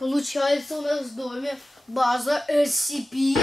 Получается, у нас в доме база SCP.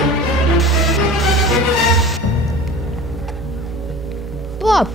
Пап,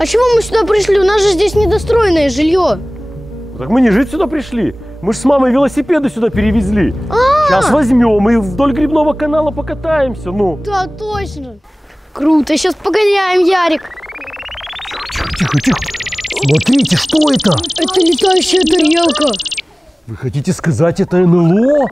а чего мы сюда пришли? У нас же здесь недостроенное жилье. Так мы не жить сюда пришли. Мы же с мамой велосипеды сюда перевезли. Сейчас возьмем и вдоль грибного канала покатаемся. Ну. Да, точно. Круто, сейчас погоняем, Ярик. Тихо, тихо. Смотрите, что это? Это летающая тарелка. Вы хотите сказать, это НЛО? О,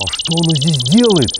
а что оно здесь делает?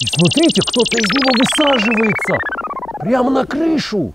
И смотрите, кто-то из него высаживается. Прямо на крышу.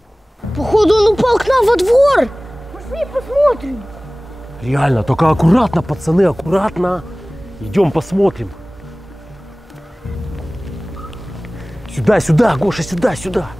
Походу, он упал к нам во двор. Пошли посмотрим. Реально, только аккуратно, пацаны, аккуратно. Идем посмотрим. Сюда, сюда, Гоша, сюда, сюда.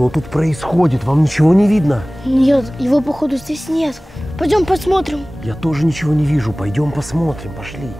Что тут происходит? Вам ничего не видно? Нет, его, походу, здесь нет. Пойдем посмотрим. Я тоже ничего не вижу. Пойдем посмотрим, пошли.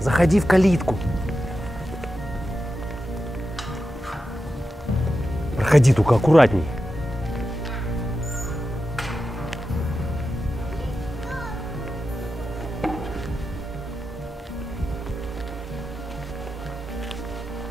Заходи в калитку. Проходи только аккуратней.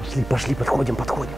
Пошли, пошли, подходим, подходим.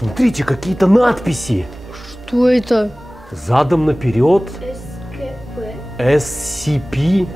Смотрите, какие-то надписи. Что это? Задом наперед. SCP.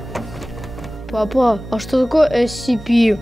Папа, а что такое SCP?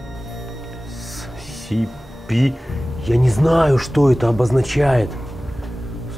CP. Я не знаю, что это обозначает.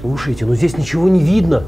Слушайте, но здесь ничего не видно.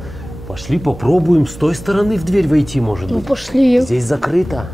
Пошли попробуем с той стороны в дверь войти, может Ну, быть. пошли. Здесь закрыто.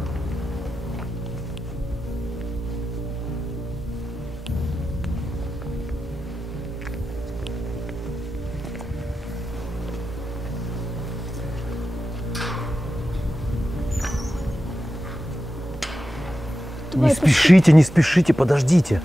Спешите, не спешите, подождите.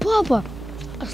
Папа,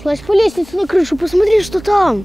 слазь по лестнице на крышу, посмотри, что там.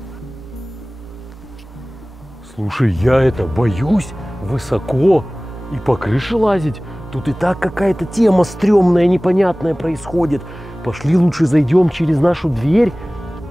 Слушай, я это боюсь высоко и по крыше лазить. Тут и так какая-то тема стрёмная, непонятная происходит. Пошли лучше зайдем через нашу дверь,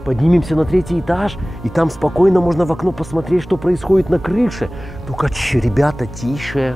поднимемся на третий этаж, и там спокойно можно в окно посмотреть, что происходит на крыше. Только, ребята, тише.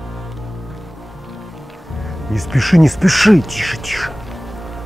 Не спеши, не спеши, тише, тише.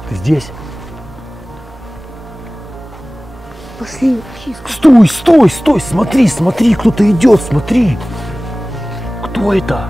Ты здесь? Пошли. Стой, стой, стой, смотри, смотри, кто-то идет, смотри. Кто это?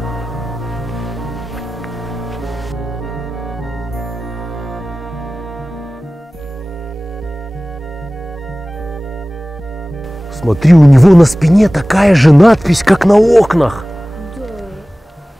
Смотри, у него на спине такая же надпись, как на окнах.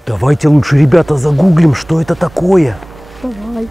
Давайте лучше, ребята, загуглим, что это такое. Давай.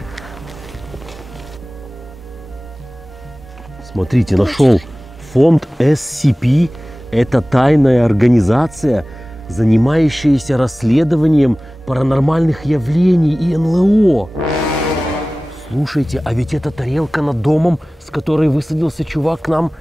Смотрите, нашел. Фонд SCP – это тайная организация, занимающаяся расследованием паранормальных явлений и НЛО. Слушайте, а ведь эта тарелка над домом, с которой высадился чувак к нам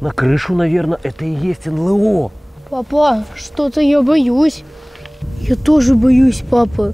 на крышу, наверное, это и есть НЛО. Папа, что-то я боюсь. Я тоже боюсь, папа.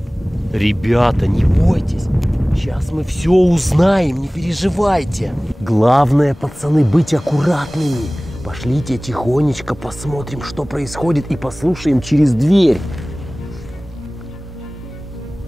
Ребята, не бойтесь. Сейчас мы все узнаем, не переживайте. Главное, пацаны, быть аккуратными. Пошлите тихонечко посмотрим, что происходит, и послушаем через дверь.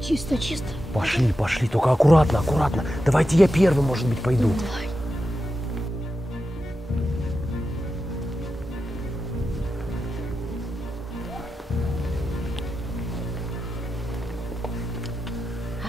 Чисто, чисто. Пошли, пошли, только аккуратно, аккуратно. Давайте я первый, может быть, пойду. Давай.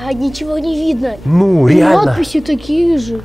А ничего не видно. Ну, И реально. надписи такие же.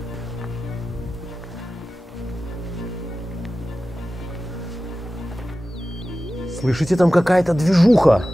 Слышите, там какая-то движуха.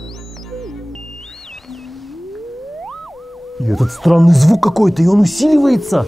И этот странный звук какой-то, и он усиливается.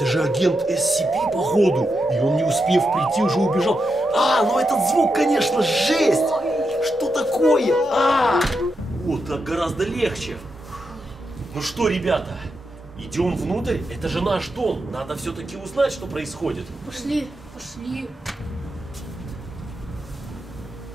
Это же агент SCP, походу. И он, не успев прийти, уже убежал. А, ну этот звук, конечно, жесть! Что такое? А! Вот, так гораздо легче. Ну что, ребята, идем внутрь? Это же наш дом. Надо все-таки узнать, что происходит. Пошли, пошли.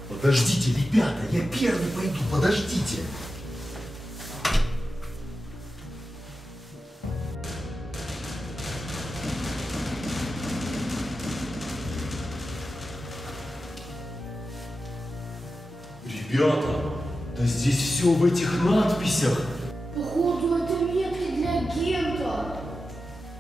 Подождите, ребята, я первый пойду, подождите. Ребята, да здесь все в этих надписях. Походу, это метки для агента.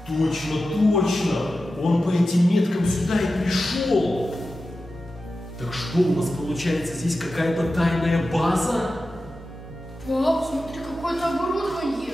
Точно, точно! Он по этим меткам сюда и пришел! Так что у нас получается здесь какая-то тайная база? Пап, смотри, какое-то оборудование.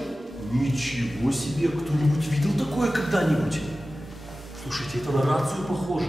Ничего себе! Кто-нибудь видел такое когда-нибудь? Слушайте, это на рацию похоже.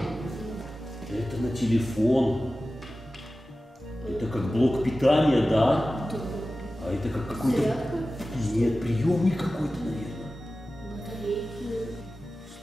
Это на телефон. Это как блок питания, да? А это как какой-то... Нет, приемник какой-то, наверное. Батарейки.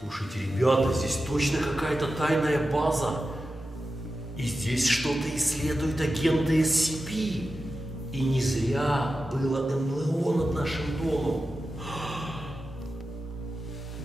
Слушайте, ребята, здесь точно какая-то тайная база. И здесь что-то исследуют агенты SCP. И не зря было НЛО над нашим домом.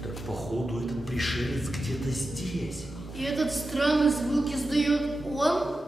Так походу этот пришелец где-то здесь. И этот странный звук издает он?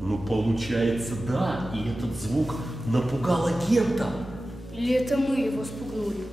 Ну получается да, и этот звук напугал агента. Или это мы его спугнули?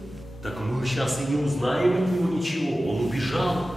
Так мы сейчас и не узнаем от него ничего. Он убежал.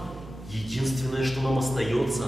Единственное, что нам остается,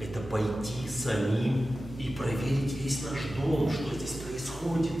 это пойти самим и проверить весь наш дом, что здесь происходит.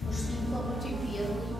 Пошли, папа, ты первый.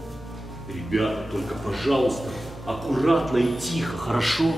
Ребята, только, пожалуйста, аккуратно и тихо, хорошо?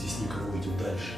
Здесь никого, идем дальше.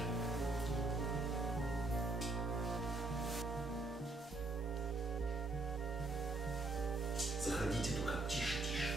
Заходите только тише, тише.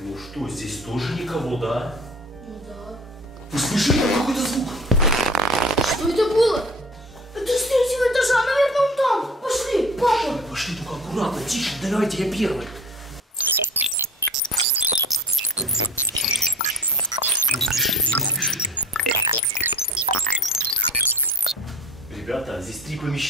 Ну что, здесь тоже никого, да? Ну да. Вы слышали там какой-то звук? Что это было? Это с третьего этажа, наверное, он там. Пошли, папа. Пошли только аккуратно, тише, давайте я первый.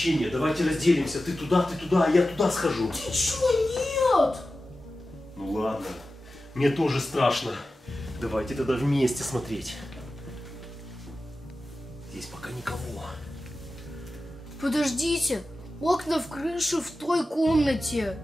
Помещения, давайте разделимся. Ты туда, ты туда, а я туда схожу. Ты чего? Нет. Ну ладно, мне тоже страшно. Давайте тогда вместе смотреть. Здесь пока никого. Подождите, окна в крыше в той комнате.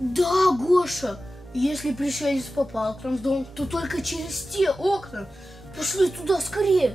Да, Гоша, если пришелец попал к нам в дом, то только через те окна. Пошли туда скорее.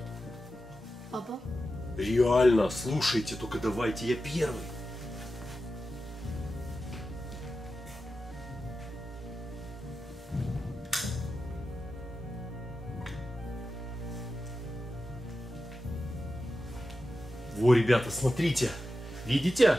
Папа? Реально, слушайте, только давайте я первый. Во, ребята, смотрите. Видите?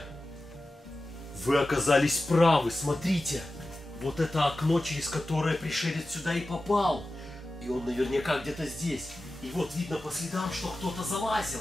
Вы оказались правы, смотрите. Вот это окно, через которое пришелец сюда и попал. И он наверняка где-то здесь. И вот видно по следам, что кто-то залазил.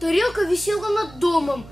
Тарелка висела над домом.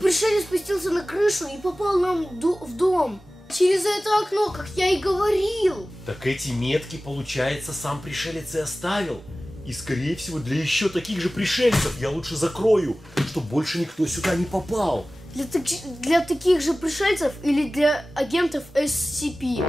Пришелец спустился на крышу и попал нам в дом. Через это окно, как я и говорил. Так эти метки, получается, сам пришелец и оставил. И, скорее всего, для еще таких же пришельцев я лучше закрою, чтобы больше никто сюда не попал. Для, таки- для таких же пришельцев или для агентов SCP.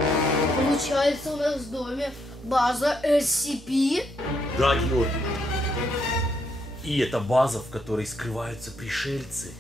Получается, у нас в доме база SCP. Да, Георгий. И это база, в которой скрываются пришельцы.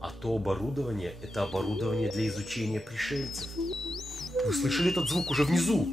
А то оборудование – это оборудование для изучения пришельцев. Вы слышали этот звук уже внизу?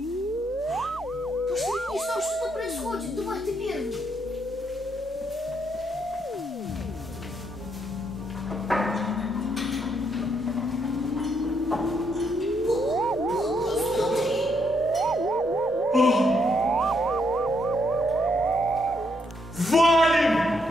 Валим!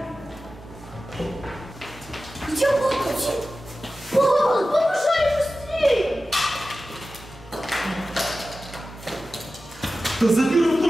Где папа? Папа, побежали быстрее! Да заберу